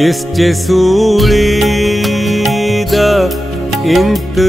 ਜਿਸ ਚ ਸੂਲੀ ਦਾ ਇੰਤਜ਼ਾਮ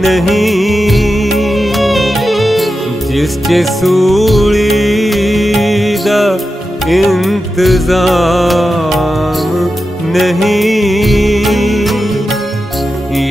ਨਹੀਂ ਜਿਸ ਚ ਸੂਲੀ ਦਾ ਇੰਤਜ਼ਾਮ ਨਹੀਂ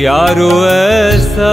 यारो ऐसा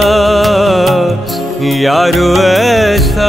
यारो ऐसा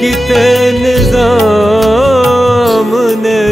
किते निजाम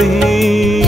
नहीं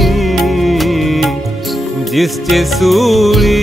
जिस च सूली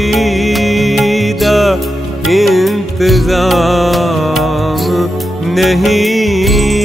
दा इंतज़ाम नहीं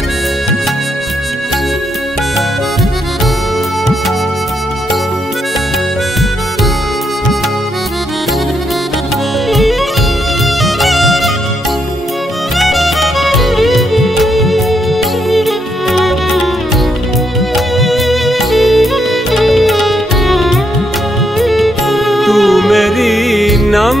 मेरी नम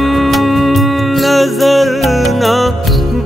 नज़र ना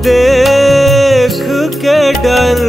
देख के डर।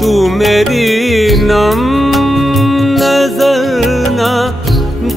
तू मेरी नम नज़र ना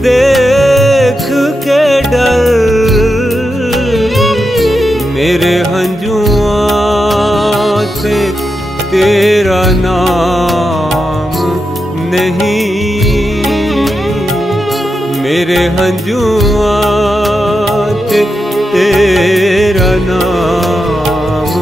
देख के डर। मेरे हंजुआ से तेरा नाम नहीं मेरे हंजुआ तेरा नाम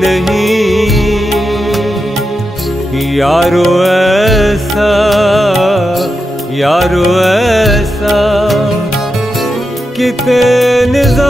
नहीं। यारो ऐसा यारो ऐसा किते निज़ाम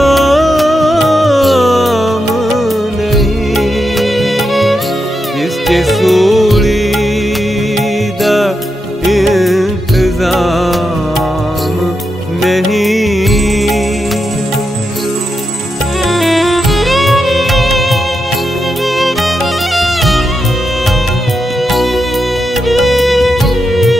नहीं। इसके सूली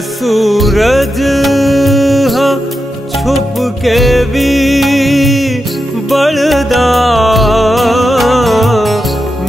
सूरज हाँ छुप के भी बढ़दा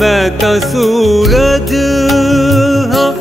मैं तो सूरज हाँ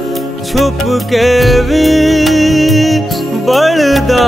छुप के भी बढ़दा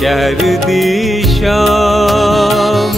शहर दी शाम,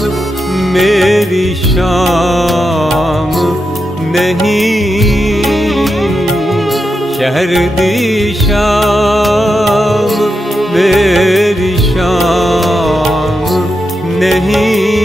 मेरी शाम नहीं शहर दी शाम, मेरी शाम नहीं।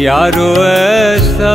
यारो ऐसा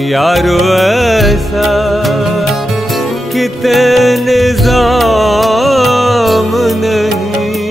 यारो ऐसा किते निज़ाम नहीं।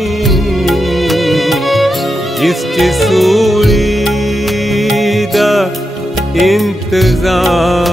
जिस च दा इंतज़ाम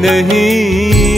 नहीं।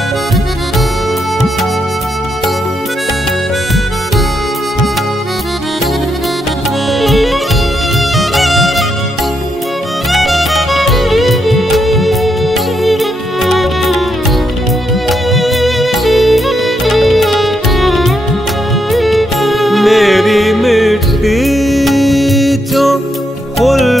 ਫੁੱਲ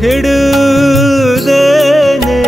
ਖਿੜਦੇ ਨੇ।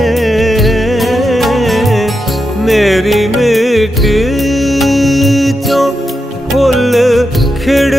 ਮੇਰੀ ਮਿੱਟੀ ਚੋਂ ਫੁੱਲ ਖਿੜਦੇ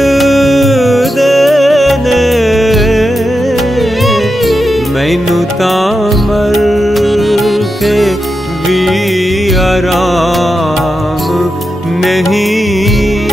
ਨੇ। ਮੈਨੂੰ ਤਾਂ ਮਰ ਕੇ ਵੀ ਆਰਾਮ ਨਹੀਂ।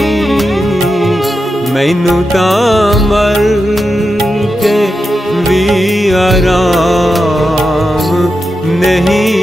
ਮੈਨੂੰ ਤਾਂ ਮਰ आराम नहीं।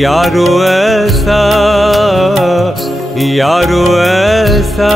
यारो ऐसा यारो ऐसा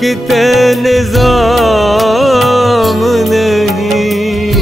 कितने निज़ाम नहीं।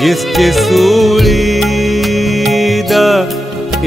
जिसके सूली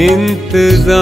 इंतज़ाम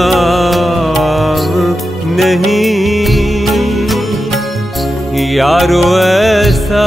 नहीं। यारो ऐसा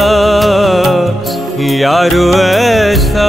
यारो ऐसा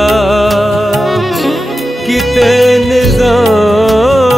किते निज़ाम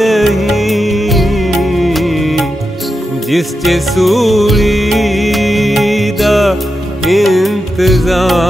नहीं जिस च सूली दा इंतज़ाम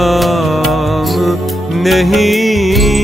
नहीं।